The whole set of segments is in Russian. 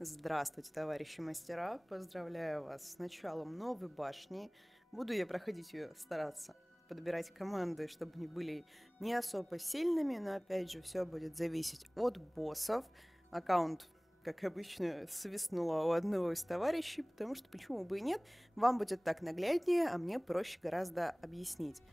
Здравствуйте, товарищи мастера! Поздравляю вас с началом новой башни. Буду я проходить ее стараться подбирать команды, чтобы они были не особо сильными, но опять же все будет зависеть от боссов. Аккаунт, как обычно, свистнула у одного из товарищей, потому что почему бы и нет, вам будет так нагляднее, а мне проще гораздо объяснить.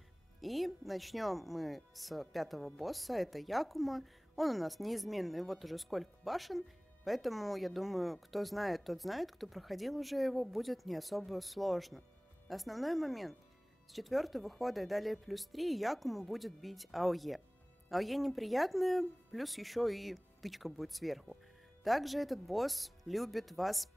И начнем мы с пятого босса, это Якума. Он у нас неизменный, вот уже сколько башен, поэтому, я думаю, кто знает, тот знает, кто проходил уже его, будет не особо сложно. Основной момент – с четвертого хода и далее плюс 3 Якуму будет бить АОЕ. АОЕ неприятная, плюс еще и тычка будет сверху. Также этот босс любит вас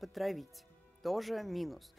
потравить. Тоже минус.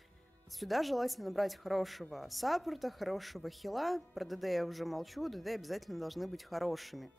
Сюда желательно брать хорошего саппорта, хорошего хила. Про ДД я уже молчу, ДД обязательно должны быть хорошими.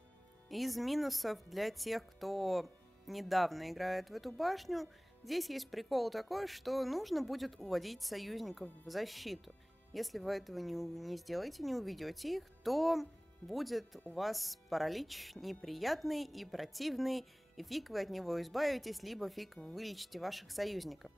Из минусов для тех, кто недавно играет в эту башню, здесь есть прикол такой, что нужно будет уводить союзников в защиту – если вы этого не, не сделаете, не уведете их, то будет у вас паралич неприятный и противный, и фиг вы от него избавитесь, либо фиг вы вылечите ваших союзников.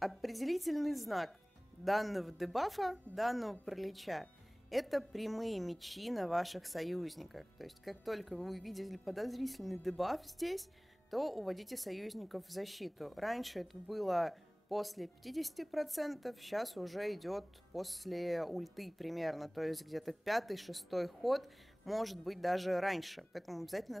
Определительный знак данного дебафа, данного паралича, это прямые мечи на ваших союзниках. То есть, как только вы увидели подозрительный дебаф здесь, то уводите союзников в защиту. Раньше это было после 50%, сейчас уже идет после ульты примерно, то есть где-то пятый, шестой ход, может быть даже раньше, поэтому обязательно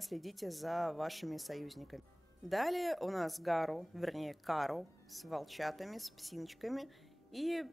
следите за вашими союзниками. Далее у нас Гару, вернее Кару с волчатами, с псиночками, и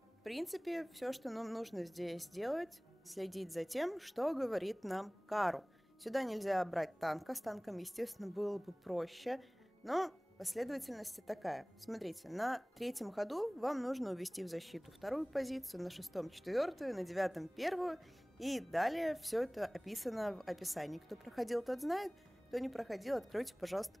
в принципе все, что нам нужно здесь сделать, следить за тем, что говорит нам Кару. Сюда нельзя брать танка, с танком, естественно, было бы проще, но Последовательность такая. Смотрите, на третьем ходу вам нужно увести в защиту вторую позицию, на шестом четвертую, на девятом первую, и далее все это описано в описании. Кто проходил, тот знает, кто не проходил, откройте, пожалуйста,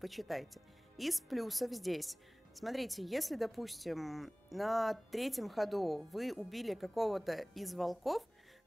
почитайте. Из плюсов здесь. Смотрите, если, допустим, на третьем ходу вы убили какого-то из волков,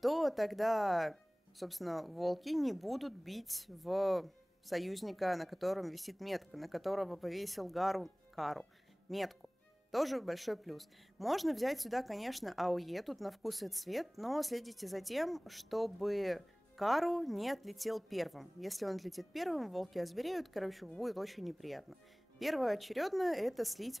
то тогда, собственно, волки не будут бить в союзника, на котором висит метка, на которого повесил Гару Кару метку. Тоже большой плюс. Можно взять сюда, конечно, АОЕ, тут на вкус и цвет, но следите за тем, чтобы Кару не отлетел первым. Если он отлетит первым, волки озвереют, короче, будет очень неприятно. Первое очередное это слить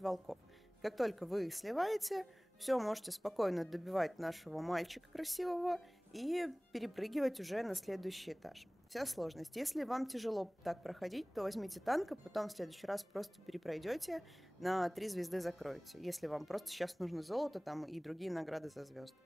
волков. Как только вы их сливаете, все, можете спокойно добивать нашего мальчика красивого и перепрыгивать уже на следующий этаж. Вся сложность. Если вам тяжело так проходить, то возьмите танк, а потом в следующий раз просто перепройдете, на три звезды закроете. Если вам просто сейчас нужно золото там и другие награды за звезды.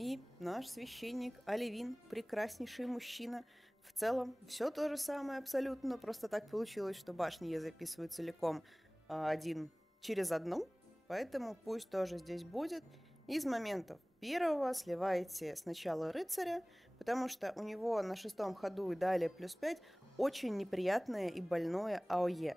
И наш священник Оливин, прекраснейший мужчина. В целом, все то же самое абсолютно, просто так получилось, что башни я записываю целиком а, один через одну, Поэтому пусть тоже здесь будет. Из моментов первого сливаете сначала рыцаря, потому что у него на шестом ходу и далее плюс 5 очень неприятное и больное АОЕ.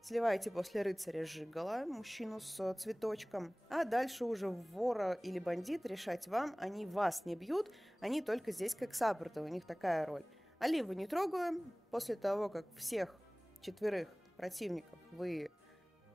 Сливаете после рыцаря жигала, мужчину с цветочком, а дальше уже вора или бандит решать вам, они вас не бьют, они только здесь как саппорты, у них такая роль. Оливу не трогаем, после того, как всех четверых противников вы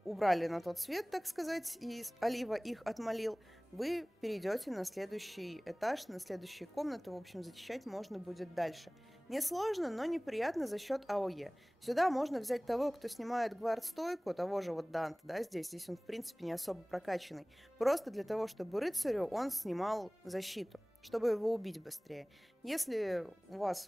убрали на тот свет, так сказать, и Олива их отмолил, вы перейдете на следующий этаж, на следующие комнаты, в общем, зачищать можно будет дальше. Несложно, но неприятно за счет АОЕ. Сюда можно взять того, кто снимает гвардстойку, того же вот Данта, да, здесь. Здесь он, в принципе, не особо прокачанный. Просто для того, чтобы рыцарю он снимал защиту чтобы его убить быстрее. Если у вас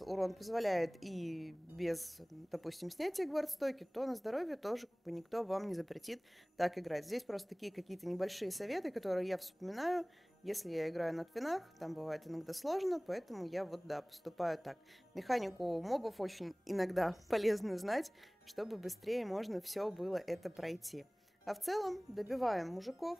урон позволяет и без, допустим, снятия гвардстойки, то на здоровье тоже как бы никто вам не запретит так играть. Здесь просто такие какие-то небольшие советы, которые я вспоминаю, если я играю на твинах, там бывает иногда сложно, поэтому я вот, да, поступаю так. Механику мобов очень иногда полезно знать, чтобы быстрее можно все было это пройти. А в целом добиваем мужиков,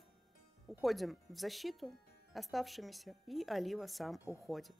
уходим в защиту, оставшимися, и Олива сам уходит.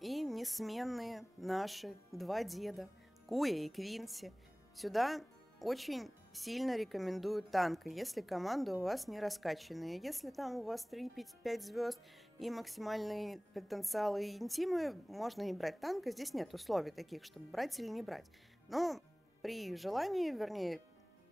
И несменные наши два деда, Куя и Квинси. Сюда очень сильно рекомендую танка, если команда у вас не раскачанная. Если там у вас 3-5 звезд и максимальный потенциал и интимы, можно не брать танка. Здесь нет условий таких, чтобы брать или не брать. Но при желании, вернее,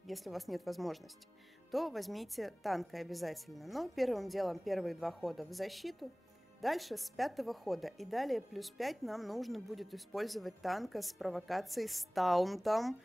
если у вас нет возможности, то возьмите танка обязательно. Но первым делом первые два хода в защиту, дальше с пятого хода и далее плюс 5 нам нужно будет использовать танка с провокацией с таунтом,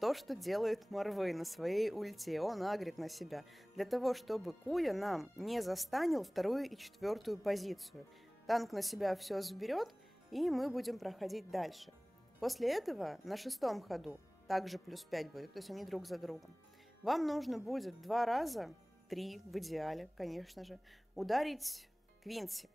то, что делает Марвей на своей ульте. Он агрит на себя. Для того, чтобы Куя нам не застанил вторую и четвертую позицию. Танк на себя все заберет, и мы будем проходить дальше. После этого на шестом ходу также плюс 5 будет, то есть они друг за другом. Вам нужно будет два раза, три в идеале, конечно же, ударить Квинси.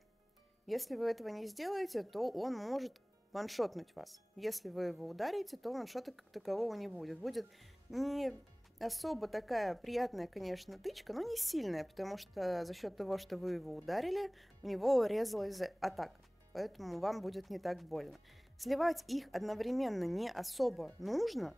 Если вы этого не сделаете, то он может ваншотнуть вас. Если вы его ударите, то ваншота как такового не будет. Будет не особо такая приятная, конечно, тычка, но не сильная, потому что за счет того, что вы его ударили, у него резалась атака. Поэтому вам будет не так больно. Сливать их одновременно не особо нужно,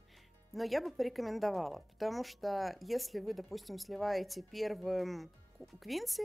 но я бы порекомендовала, потому что если вы, допустим, сливаете первым Квинси,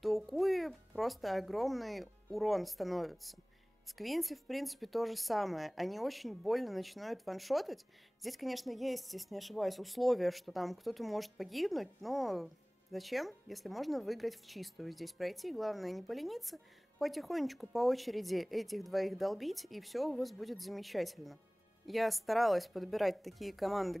то у Куи просто огромный урон становится. С Квинси, в принципе, то же самое. Они очень больно начинают ваншотать. Здесь, конечно, есть, если не ошибаюсь, условия, что там кто-то может погибнуть, но зачем, если можно выиграть в чистую здесь пройти. Главное, не полениться, потихонечку по очереди этих двоих долбить, и все у вас будет замечательно. Я старалась подбирать такие команды,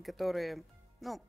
которые, ну,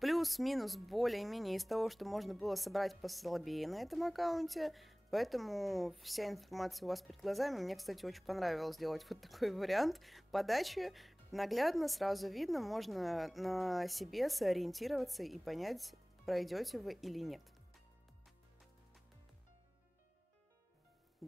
плюс-минус более-менее из того, что можно было собрать послабее на этом аккаунте, Поэтому вся информация у вас перед глазами. Мне, кстати, очень понравилось сделать вот такой вариант подачи. Наглядно, сразу видно, можно на себе сориентироваться и понять, пройдете вы или нет.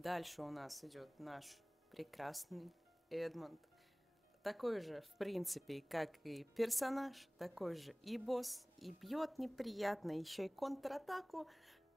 Дальше у нас идет наш прекрасный Эдмонд. Такой же, в принципе, как и персонаж, такой же и босс, и бьет неприятно, еще и контратаку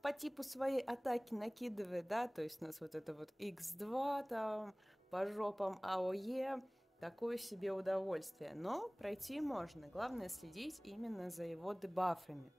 по типу своей атаки накидывает, да, то есть у нас вот это вот x2 там, по жопам АОЕ, такое себе удовольствие. Но пройти можно, главное следить именно за его дебафами.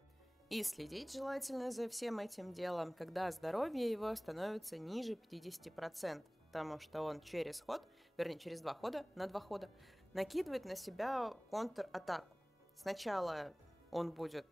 И следить желательно за всем этим делом, когда здоровье его становится ниже 50%, потому что он через ход, вернее, через два хода, на два хода, накидывает на себя контр-атаку. Сначала он будет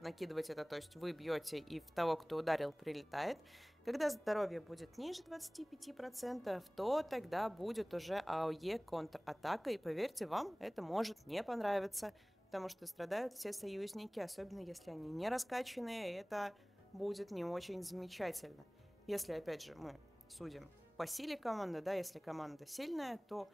накидывать это, то есть вы бьете и в того, кто ударил, прилетает. Когда здоровье будет ниже 25%, то тогда будет уже АОЕ контратака, и поверьте, вам это может не понравиться, потому что страдают все союзники, особенно если они не раскачанные, и это будет не очень замечательно. Если, опять же, мы судим по силе команды, да, если команда сильная, то,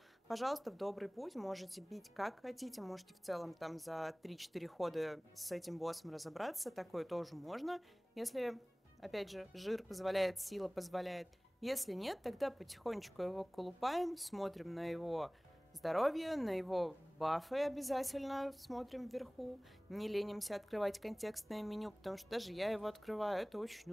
пожалуйста, в добрый путь можете бить как хотите, можете в целом там за 3-4 хода с этим боссом разобраться, такое тоже можно, если, опять же, жир позволяет, сила позволяет. Если нет, тогда потихонечку его колупаем, смотрим на его здоровье, на его бафы обязательно смотрим вверху. Не ленимся открывать контекстное меню, потому что даже я его открываю, это очень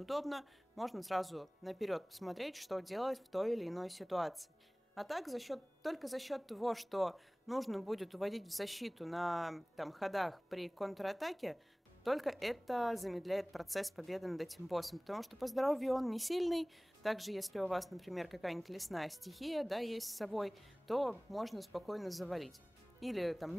удобно. Можно сразу наперед посмотреть, что делать в той или иной ситуации. А так за счет, только за счет того, что нужно будет уводить в защиту на там, ходах при контратаке, только это замедляет процесс победы над этим боссом, потому что по здоровью он не сильный. Также, если у вас, например, какая-нибудь лесная стихия, да, есть с собой, то можно спокойно завалить. Или там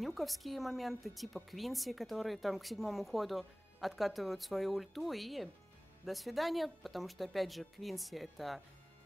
нюковские моменты, типа Квинси, которые там к седьмому ходу откатывают свою ульту и до свидания, потому что, опять же, Квинси это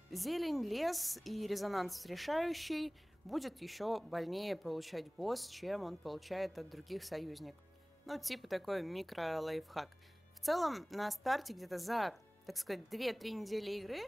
зелень, лес и резонанс решающий, будет еще больнее получать босс, чем он получает от других союзников. Ну, типа такой микро-лайфхак. В целом, на старте где-то за, так сказать, 2-3 недели игры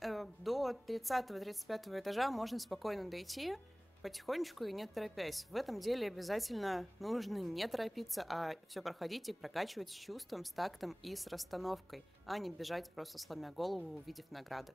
э, до 30-35 этажа можно спокойно дойти, потихонечку и не торопясь. В этом деле обязательно нужно не торопиться, а все проходить и прокачивать с чувством, с тактом и с расстановкой, а не бежать просто сломя голову, увидев награды.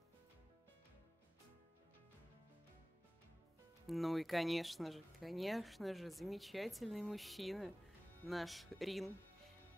Ну и, конечно же, конечно же, замечательный мужчина – наш Рин.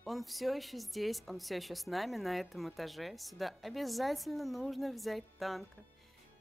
Он все еще здесь, он все еще с нами на этом этаже. Сюда обязательно нужно взять танка.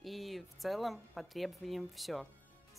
И в целом по требованиям все.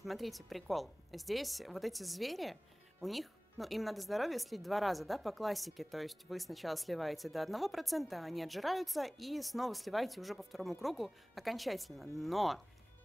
Смотрите, прикол. Здесь вот эти звери, у них ну, им надо здоровье слить два раза, да, по классике. То есть вы сначала сливаете до 1%, они отжираются, и снова сливаете уже по второму кругу окончательно. Но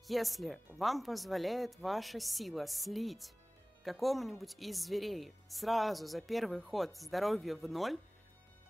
если вам позволяет ваша сила слить какому-нибудь из зверей сразу за первый ход здоровье в ноль,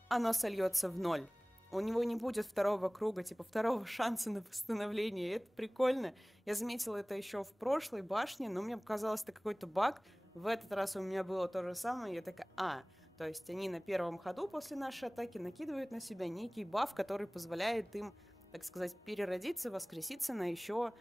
оно сольется в ноль. У него не будет второго круга, типа второго шанса на восстановление. это прикольно. Я заметила это еще в прошлой башне, но мне показалось, это какой-то баг. В этот раз у меня было то же самое. Я такая, а, то есть они на первом ходу после нашей атаки накидывают на себя некий баф, который позволяет им, так сказать, переродиться, воскреситься на еще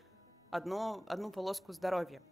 одно, одну полоску здоровья.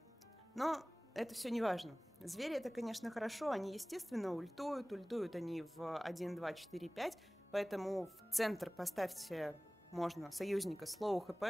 Но это все не важно. Звери это, конечно, хорошо, они, естественно, ультуют, ультуют они в 1, 2, 4, 5, поэтому в центр поставьте можно союзника с хп,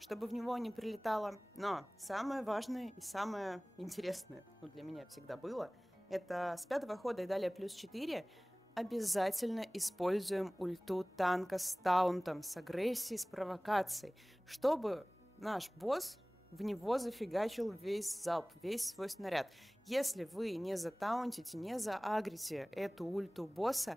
чтобы в него не прилетало. Но самое важное и самое интересное, ну, для меня всегда было, это с пятого хода и далее плюс 4 обязательно используем ульту танка с таунтом, с агрессией, с провокацией, чтобы наш босс в него зафигачил весь залп, весь свой снаряд. Если вы не затаунтите, не заагрите эту ульту босса,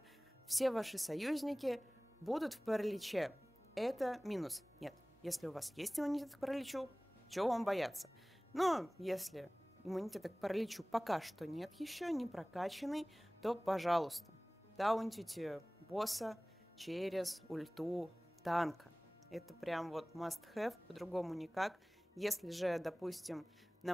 все ваши союзники будут в параличе. Это минус. Нет, если у вас есть иммунитет к параличу, чего вам бояться? Но если иммунитета к параличу пока что нет еще, не прокачанный, то, пожалуйста, таунтите босса через ульту танка. Это прям вот must have, по-другому никак. Если же, допустим, на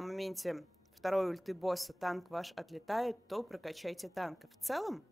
моменте второй ульты босса танк ваш отлетает, то прокачайте танка. В целом,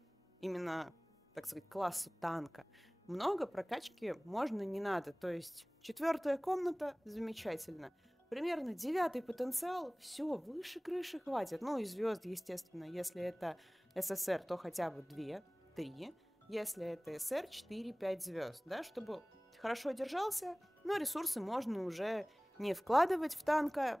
именно, так сказать, классу танка, много прокачки можно не надо. То есть четвертая комната замечательно. Примерно девятый потенциал, все, выше крыши хватит. Ну и звезд, естественно, если это СССР, то хотя бы две, три. Если это СР, 4-5 звезд, да, чтобы хорошо держался, но ресурсы можно уже не вкладывать в танка,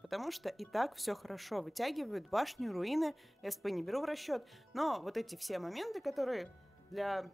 потому что и так все хорошо. Вытягивают башню, руины, СП не беру в расчет. Но вот эти все моменты, которые для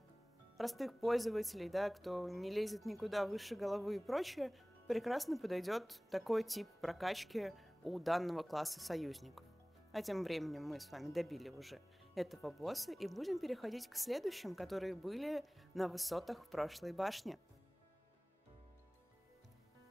простых пользователей, да, кто не лезет никуда выше головы и прочее, прекрасно подойдет такой тип прокачки у данного класса союзников. А тем временем мы с вами добили уже этого босса и будем переходить к следующим, которые были на высотах в прошлой башне.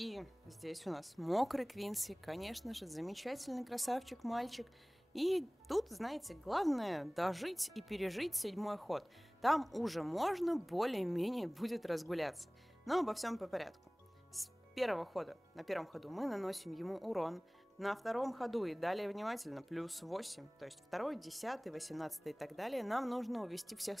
И здесь у нас мокрый Квинси, конечно же, замечательный красавчик-мальчик. И тут, знаете, главное дожить и пережить седьмой ход. Там уже можно более-менее будет разгуляться. Но обо всем по порядку. С первого хода, на первом ходу мы наносим ему урон, на втором ходу и далее внимательно плюс 8, то есть второй, десятый, восемнадцатый и так далее, нам нужно увести всех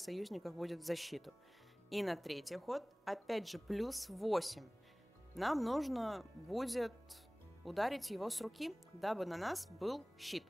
союзников будет в защиту. И на третий ход, опять же, плюс 8 нам нужно будет ударить его с руки, дабы на нас был щит,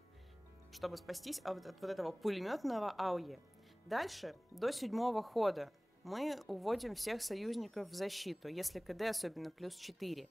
чтобы спастись от, от вот этого пулеметного АОЕ. Дальше, до седьмого хода, мы уводим всех союзников в защиту, если КД особенно плюс 4.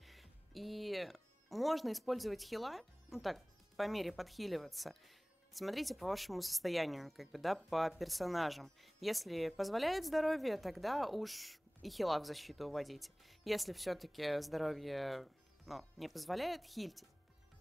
И можно использовать хила, ну так, по мере подхиливаться. Смотрите по вашему состоянию, как бы, да, по персонажам. Если позволяет здоровье, тогда уж и хила в защиту уводите. Если все-таки здоровье ну, не позволяет, хильте.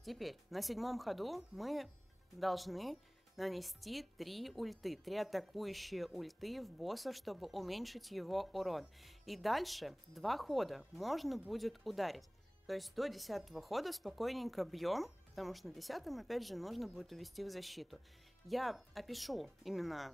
Теперь, на седьмом ходу мы должны нанести три ульты, три атакующие ульты в босса, чтобы уменьшить его урон. И дальше два хода можно будет ударить. То есть до десятого хода спокойненько бьем, потому что на десятом, опять же, нужно будет увести в защиту. Я опишу именно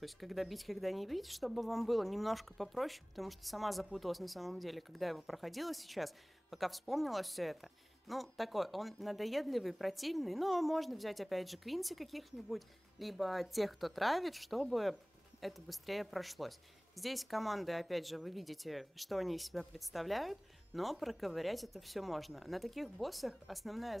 то есть, когда бить, когда не бить, чтобы вам было немножко попроще, потому что сама запуталась на самом деле, когда его проходила сейчас, пока вспомнила все это. Ну, такой, он надоедливый, противный, но можно взять, опять же, Квинси каких-нибудь, либо тех, кто травит, чтобы это быстрее прошлось. Здесь команды, опять же, вы видите, что они из себя представляют, но проковырять это все можно. На таких боссах основная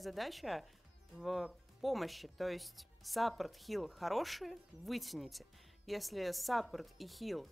задача в помощи, то есть саппорт, хил хорошие, вытяните – если саппорт и хил,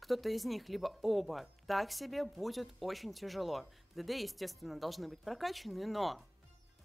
кто-то из них, либо оба, так себе, будет очень тяжело. ДД, естественно, должны быть прокачаны, но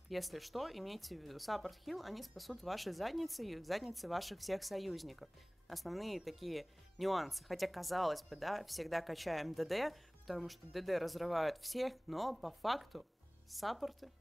если что, имейте в виду, саппорт хил, они спасут ваши задницы и задницы ваших всех союзников. Основные такие нюансы. Хотя, казалось бы, да, всегда качаем ДД, потому что ДД разрывают всех, но по факту саппорты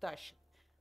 тащат.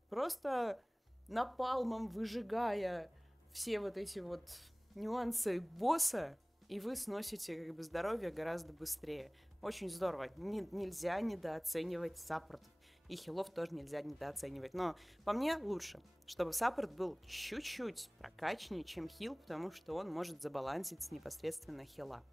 Просто напалмом выжигая все вот эти вот нюансы босса, и вы сносите как бы здоровье гораздо быстрее. Очень здорово. Не, нельзя недооценивать саппортов. И хилов тоже нельзя недооценивать. Но по мне лучше, чтобы саппорт был чуть-чуть прокачнее, чем хил, потому что он может забалансить непосредственно хила.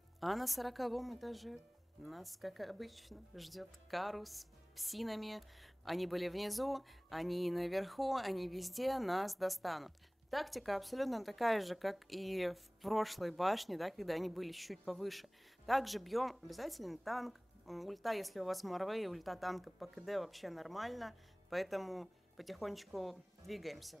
А на сороковом этаже нас, как обычно, ждет Карус псинами. Они были внизу, они наверху, они везде нас достанут. Тактика абсолютно такая же, как и в прошлой башне, да, когда они были чуть повыше. Также бьем обязательно танк. Ульта, если у вас Марвей, ульта танка по КД вообще нормально, поэтому потихонечку двигаемся.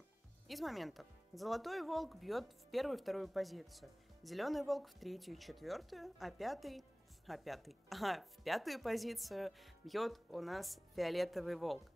Из моментов. Золотой волк бьет в первую и вторую позицию. Зеленый волк в третью и четвертую, а пятый а пятый, а в пятую позицию бьет у нас фиолетовый волк.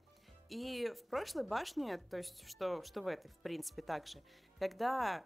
И в прошлой башне, то есть что, что в этой, в принципе, также, когда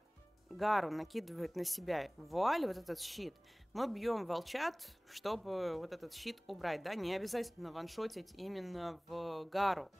Гару накидывает на себя вуаль, вот этот щит, мы бьем волчат, чтобы вот этот щит убрать, да, не обязательно ваншотить именно в Гару.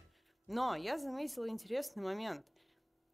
Но я заметила интересный момент.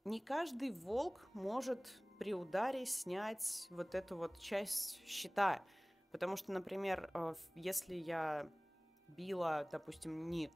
Не каждый волк может при ударе снять вот эту вот часть щита. Потому что, например, э, если я била, допустим, не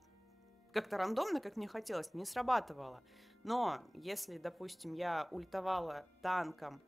как-то рандомно, как мне хотелось, не срабатывало. Но если, допустим, я ультовала танком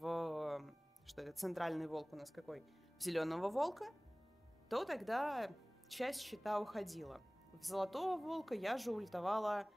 в... Что это, центральный волк у нас какой? В зеленого волка, то тогда часть щита уходила. В золотого волка я же ультовала...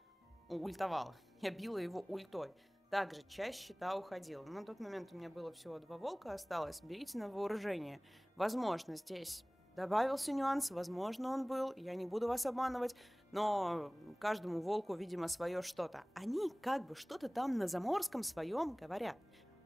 Ультовала. Я била его ультой. Также часть щита уходила. На тот момент у меня было всего два волка осталось. Берите на вооружение. Возможно, здесь добавился нюанс, возможно, он был, я не буду вас обманывать, но каждому волку, видимо, свое что-то. Они как бы что-то там на заморском своем говорят.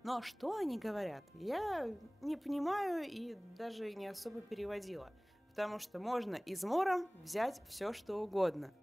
Но что они говорят, я не понимаю и даже не особо переводила. Потому что можно из мора взять все, что угодно.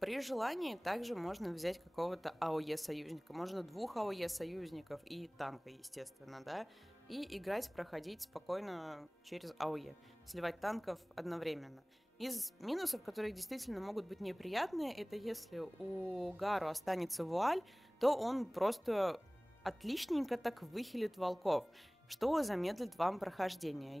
При желании также можно взять какого-то АОЕ союзника. Можно двух АОЕ союзников и танка, естественно, да. И играть, проходить спокойно через АОЕ. Сливать танков одновременно. Из минусов, которые действительно могут быть неприятные, это если у Гару останется вуаль, то он просто отличненько так выхилит волков, что замедлит вам прохождение.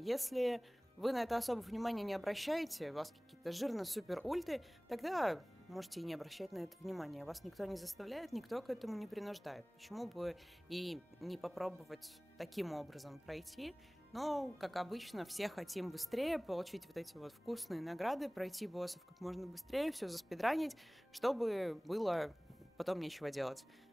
Если вы на это особо внимания не обращаете, у вас какие-то жирно супер ульты, тогда можете и не обращать на это внимания. Вас никто не заставляет, никто к этому не принуждает. Почему бы и не попробовать таким образом пройти? Но, как обычно, все хотим быстрее получить вот эти вот вкусные награды, пройти боссов как можно быстрее, все заспидранить, чтобы было потом нечего делать.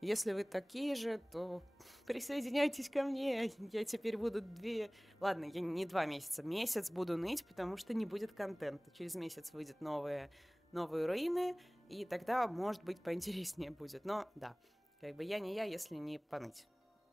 Если вы такие же, то присоединяйтесь ко мне. Я теперь буду две... Ладно, я не два месяца, месяц буду ныть, потому что не будет контента. Через месяц выйдет новая новые руины, и тогда, может быть, поинтереснее будет. Но да, как бы я не я, если не поныть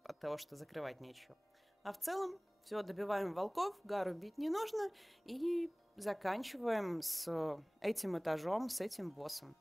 от того, что закрывать нечего. А в целом, все, добиваем волков, гару бить не нужно, и заканчиваем с этим этажом, с этим боссом.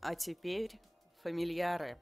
А теперь фамильяры.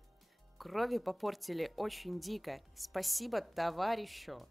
Крови попортили очень дико. Спасибо товарищу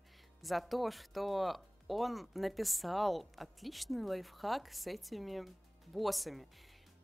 за то, что он написал отличный лайфхак с этими боссами.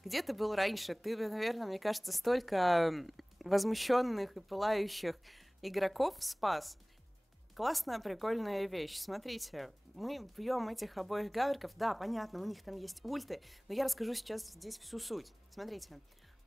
Где ты был раньше? Ты, наверное, мне кажется, столько возмущенных и пылающих игроков спас. Классная, прикольная вещь. Смотрите, мы бьем этих обоих гаверков. Да, понятно, у них там есть ульты, но я расскажу сейчас здесь всю суть. Смотрите,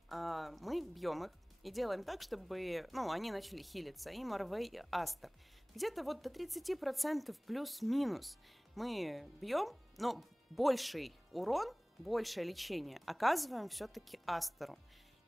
а, мы бьем их и делаем так, чтобы, ну, они начали хилиться. И Марвей, и Астер где-то вот до 30% плюс-минус мы бьем, но больший урон, большее лечение оказываем все-таки Астеру.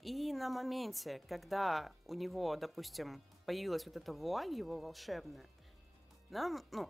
И на моменте, когда у него, допустим, появилась вот эта вуаль его волшебная, нам, ну,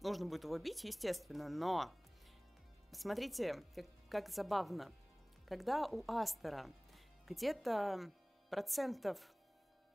нужно будет его бить, естественно, но смотрите, как, как забавно. Когда у Астера где-то процентов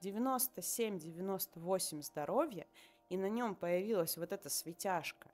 97-98 здоровья, и на нем появилась вот эта светяшка.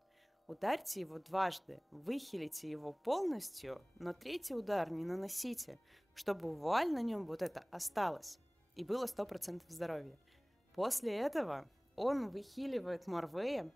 Ударьте его дважды, выхилите его полностью, но третий удар не наносите, чтобы вуаль на нем вот это осталось, и было 100% здоровья. После этого он выхиливает Марвея,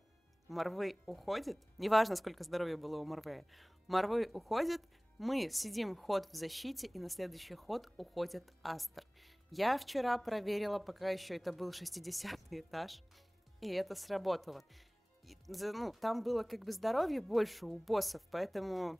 Марвей уходит, неважно, сколько здоровья было у Марвея, Марвей уходит, мы сидим ход в защите, и на следующий ход уходит Астер. Я вчера проверила, пока еще это был 60 этаж, и это сработало. И, ну, там было как бы здоровье больше у боссов, поэтому,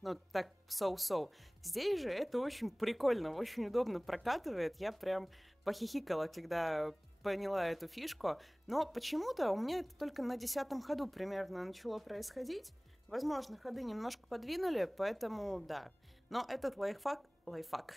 ну, так, соу-соу. Здесь же это очень прикольно, очень удобно прокатывает. Я прям похихикала, когда поняла эту фишку. Но почему-то у меня это только на десятом ходу примерно начало происходить. Возможно, ходы немножко подвинули, поэтому да. Но этот лайфхак... Лайфхак.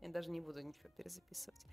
Я даже не буду ничего перезаписывать.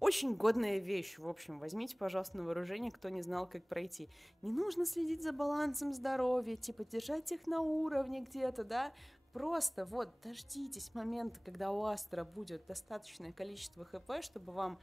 Очень годная вещь, в общем, возьмите, пожалуйста, на вооружение, кто не знал, как пройти. Не нужно следить за балансом здоровья, типа держать их на уровне где-то, да, просто вот дождитесь момента, когда у Астра будет достаточное количество хп, чтобы вам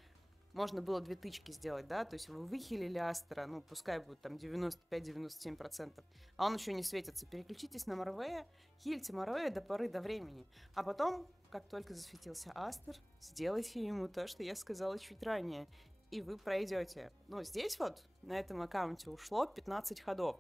можно было две тычки сделать, да, то есть вы выхилили Астра, ну, пускай будет там 95-97%, а он еще не светится. Переключитесь на Морвея, хильте Морвея до поры до времени, а потом, как только засветился Астер, сделайте ему то, что я сказала чуть ранее, и вы пройдете. Ну, здесь вот, на этом аккаунте ушло 15 ходов,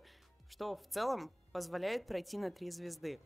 что в целом позволяет пройти на 3 звезды.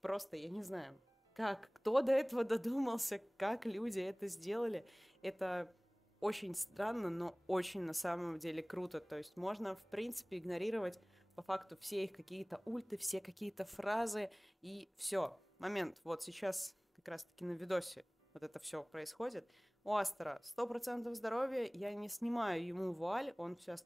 Просто, я не знаю, как, кто до этого додумался, как люди это сделали, это очень странно, но очень на самом деле круто. То есть можно, в принципе, игнорировать по факту все их какие-то ульты, все какие-то фразы, и все. Момент. Вот сейчас как раз-таки на видосе вот это все происходит. У Астера 100% здоровья, я не снимаю ему вуаль, он все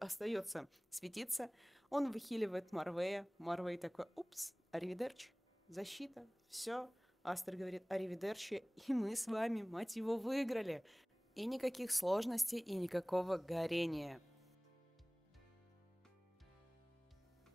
остается светиться. Он выхиливает Марвея, Марвей такой, упс, аривидерчи, защита, все. Астер говорит аривидерчи, и мы с вами, мать его, выиграли. И никаких сложностей, и никакого горения.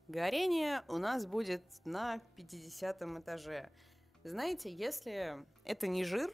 Горение у нас будет на 50 этаже. Знаете, если это не жир,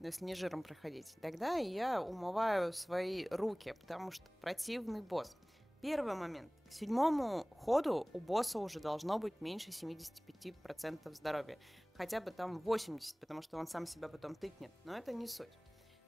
если не жиром проходить, тогда я умываю свои руки, потому что противный босс. Первый момент. К седьмому ходу у босса уже должно быть меньше 75% здоровья. Хотя бы там 80, потому что он сам себя потом тыкнет. Но это не суть.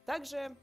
Также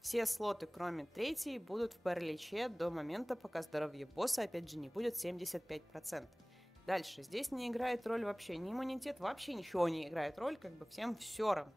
все слоты, кроме третьей, будут в параличе до момента, пока здоровье босса, опять же, не будет 75%. Дальше. Здесь не играет роль вообще ни иммунитет, вообще ничего не играет роль, как бы всем все равно.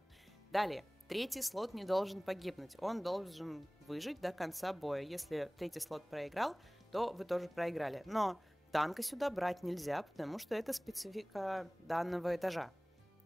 Далее. Третий слот не должен погибнуть, он должен выжить до конца боя. Если третий слот проиграл, то вы тоже проиграли. Но танка сюда брать нельзя, потому что это специфика данного этажа.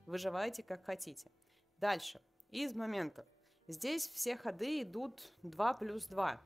Выживайте как хотите. Дальше. Из моментов. Здесь все ходы идут 2 плюс 2.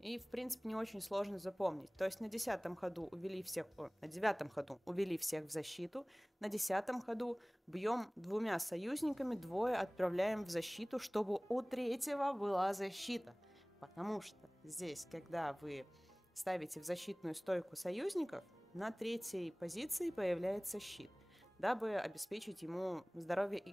И, в принципе, не очень сложно запомнить. То есть на десятом ходу увели всех, о, на девятом ходу увели всех в защиту, на десятом ходу бьем двумя союзниками, двое отправляем в защиту, чтобы у третьего была защита. Потому что здесь, когда вы ставите в защитную стойку союзников, на третьей позиции появляется щит, дабы обеспечить ему здоровье и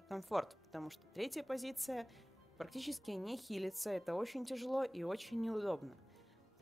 комфорт, потому что третья позиция практически не хилится, это очень тяжело и очень неудобно.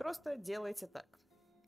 Просто делайте так.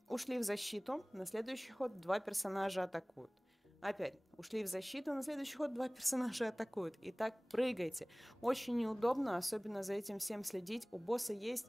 Ушли в защиту, на следующий ход два персонажа атакуют. Опять, ушли в защиту, на следующий ход два персонажа атакуют. И так прыгайте. Очень неудобно, особенно за этим всем следить. У босса есть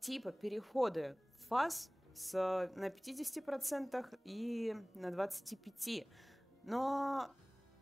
типа переходы фаз с, на 50% и на 25%. Но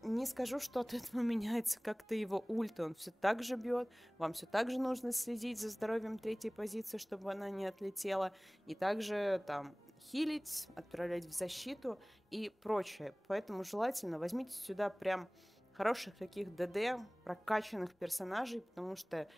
не скажу, что от этого меняется как-то его ульт, он все так же бьет, вам все так же нужно следить за здоровьем третьей позиции, чтобы она не отлетела, и также там хилить, отправлять в защиту и прочее. Поэтому желательно возьмите сюда прям хороших таких ДД, прокачанных персонажей, потому что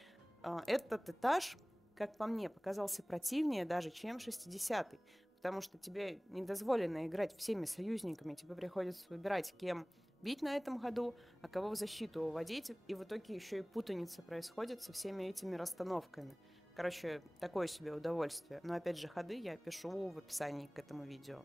э, этот этаж, как по мне, показался противнее даже, чем 60-й. Потому что тебе не дозволено играть всеми союзниками, тебе приходится выбирать, кем бить на этом ходу, а кого в защиту уводить, и в итоге еще и путаница происходит со всеми этими расстановками. Короче, такое себе удовольствие. Но опять же, ходы я пишу в описании к этому видео.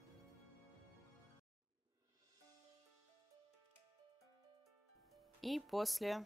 И после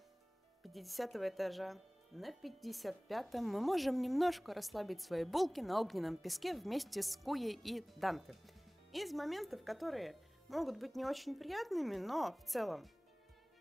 50 этажа на 55 мы можем немножко расслабить свои булки на огненном песке вместе с Куей и Данте. Из моментов, которые могут быть не очень приятными, но в целом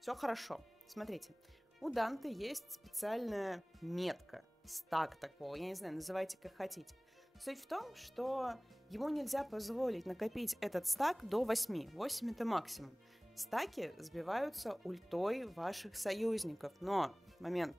все хорошо. Смотрите, у Данте есть специальная метка. стак такого, я не знаю, называйте как хотите. Суть в том, что ему нельзя позволить накопить этот стак до 8. 8 это максимум. Стаки сбиваются ультой ваших союзников, но, момент,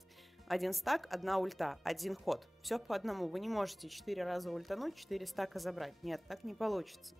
один стак, одна ульта, один ход. Все по одному. Вы не можете 4 раза ультануть, 4 стака забрать. Нет, так не получится.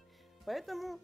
Поэтому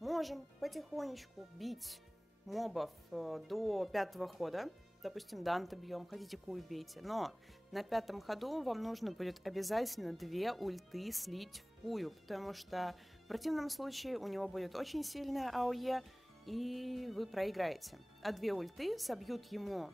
можем потихонечку бить мобов э, до пятого хода. Допустим, Данта бьем, хотите кую бейте. Но на пятом ходу вам нужно будет обязательно две ульты слить в кую, потому что в противном случае у него будет очень сильная АОЕ, и вы проиграете. А две ульты собьют ему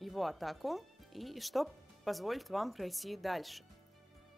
его атаку, и что позволит вам пройти дальше.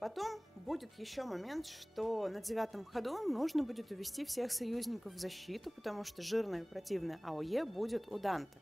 Потом будет еще момент, что на девятом ходу нужно будет увести всех союзников в защиту, потому что жирная и противная АОЕ будет у Данте.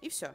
И все.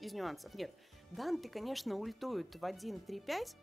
Из нюансов. Нет. Данте, конечно, ультует в 1-3-5,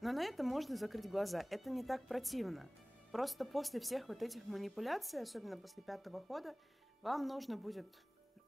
но на это можно закрыть глаза. Это не так противно. Просто после всех вот этих манипуляций, особенно после пятого хода, вам нужно будет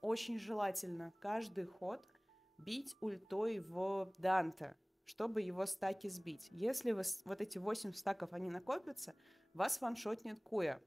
очень желательно каждый ход бить ультой в Данте, чтобы его стаки сбить. Если вы, вот эти 8 стаков, они накопятся, вас ваншотнет Куя.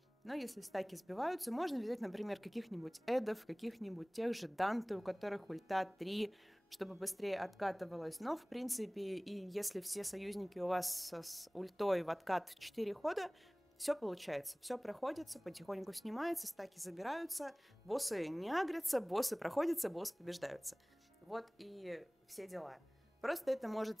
Но если стаки сбиваются, можно взять, например, каких-нибудь эдов, каких-нибудь тех же Данте, у которых ульта 3, чтобы быстрее откатывалось. Но, в принципе, и если все союзники у вас с ультой в откат 4 хода, все получается, все проходится, потихоньку снимается, стаки забираются, боссы не агрятся, боссы проходятся, боссы побеждаются. Вот и все дела. Просто это может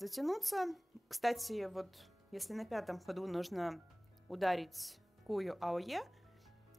затянуться. Кстати, вот если на пятом ходу нужно ударить кую АОЕ,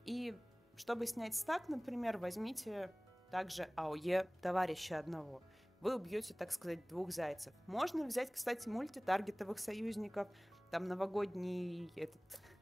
и чтобы снять стак, например, возьмите также АОЕ товарища одного. Вы убьете, так сказать, двух зайцев. Можно взять, кстати, мультитаргетовых союзников, там новогодний этот,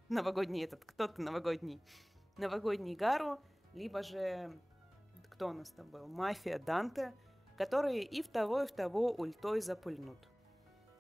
новогодний этот, кто-то новогодний, новогодний Гару, либо же, кто у нас там был, Мафия Данте, которые и в того, и в того ультой запульнут.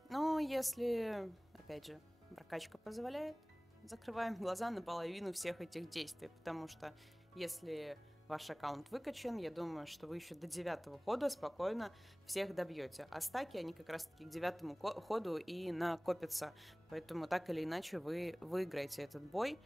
Но если, опять же, прокачка позволяет, закрываем глаза на половину всех этих действий, потому что если ваш аккаунт выкачан, я думаю, что вы еще до девятого хода спокойно всех добьете. А стаки, они как раз-таки к девятому ходу и накопятся, поэтому так или иначе вы выиграете этот бой.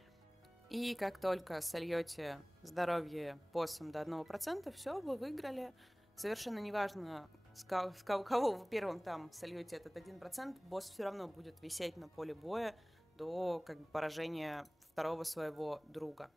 И как только сольете здоровье боссом до 1%, все, вы выиграли. Совершенно неважно, с кого вы первым там сольете этот 1%, босс все равно будет висеть на поле боя до как бы, поражения второго своего друга.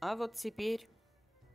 А вот теперь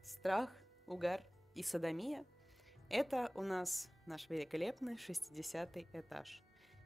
страх, угар и садомия – это у нас наш великолепный 60 этаж.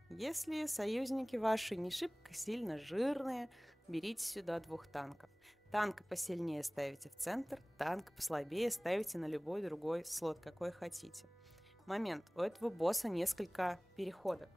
Если союзники ваши не шибко сильно жирные, берите сюда двух танков. Танк посильнее ставите в центр, танк послабее ставите на любой другой слот, какой хотите. Момент. У этого босса несколько переходок.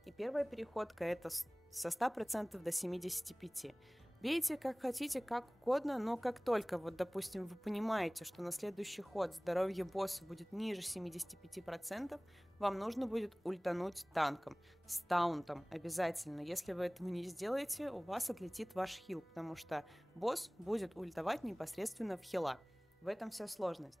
И первая переходка это со 100% до 75%. Бейте как хотите, как угодно, но как только, вот, допустим, вы понимаете, что на следующий ход здоровье босса будет ниже 75%, вам нужно будет ультануть танком, с таунтом обязательно. Если вы этого не сделаете, у вас отлетит ваш хил, потому что босс будет ультовать непосредственно в хила. В этом вся сложность.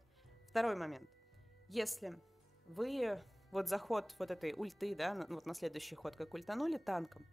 Второй момент. Если вы вот заход вот этой ульты, да, вот на следующий ход как ультанули танком,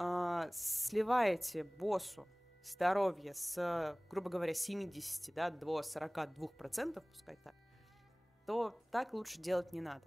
э, сливаете боссу здоровье с, грубо говоря, 70 да, до 42%, пускай так, то так лучше делать не надо.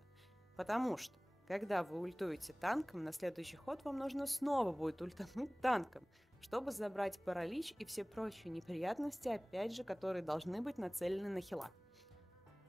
Потому что, когда вы ультуете танком, на следующий ход вам нужно снова будет ультануть танком, чтобы забрать паралич и все прочие неприятности, опять же, которые должны быть нацелены на хила.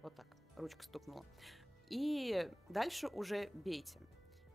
Вот так, ручка стукнула. И дальше уже бейте.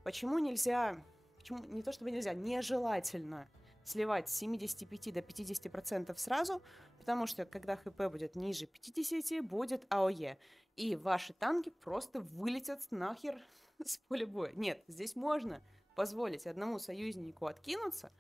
Почему нельзя Почему не то чтобы нельзя, нежелательно сливать с 75 до 50% сразу, потому что когда ХП будет ниже 50, будет АОЕ. И ваши танки просто вылетят нахер с поля боя. Нет, здесь можно позволить одному союзнику откинуться,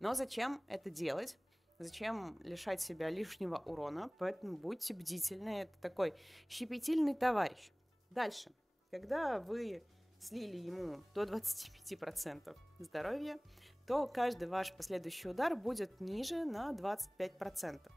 но зачем это делать? Зачем лишать себя лишнего урона? Поэтому будьте бдительны. Это такой щепетильный товарищ. Дальше. Когда вы слили ему до 25% здоровья, то каждый ваш последующий удар будет ниже на 25%.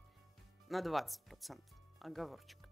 На 20%. Оговорочка.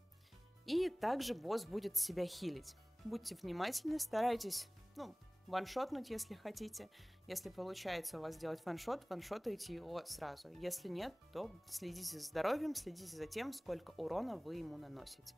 И также босс будет себя хилить. Будьте внимательны, старайтесь, ну, ваншотнуть, если хотите. Если получается у вас сделать ваншот, ваншотайте его сразу. Если нет, то следите за здоровьем, следите за тем, сколько урона вы ему наносите.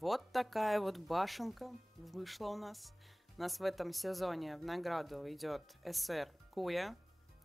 Вот такая вот башенка вышла у нас. У нас в этом сезоне в награду идет СР Куя.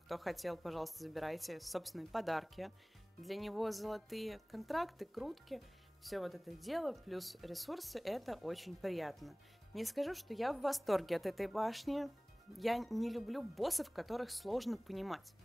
Кто хотел, пожалуйста, забирайте собственные подарки. Для него золотые контракты, крутки, все вот это дело, плюс ресурсы, это очень приятно. Не скажу, что я в восторге от этой башни. Я не люблю боссов, которых сложно понимать.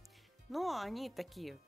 Но они такие,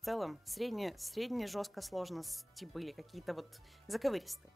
в целом, средне, средне жестко сложности были, какие-то вот заковыристые.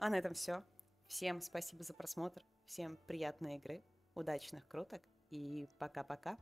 А на этом все. Всем спасибо за просмотр, всем приятной игры, удачных круток и пока-пока.